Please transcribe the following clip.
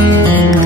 Mm-hmm.